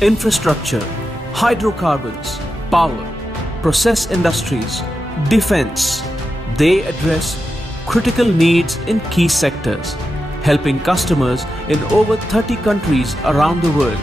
infrastructure, hydrocarbons, power, process industries, defense. They address critical needs in key sectors, helping customers in over 30 countries around the world.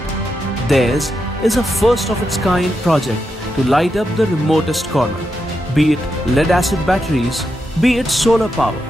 Theirs is a first of its kind project to light up the remotest corner, be it lead acid batteries, be it solar power,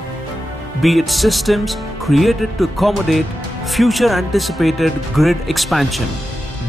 be it systems created to accommodate future anticipated grid expansion.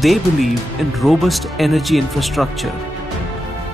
They believe in robust energy infrastructure,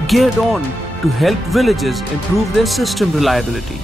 geared on to help villages improve their system reliability.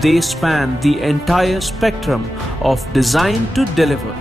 They span the entire spectrum of design to deliver.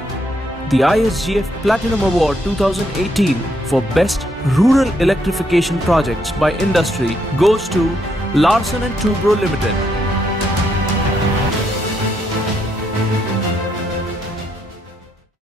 The ISGF Platinum Award 2018 for Best Rural Electrification Projects by Industry goes to Larsen and Toubro Limited.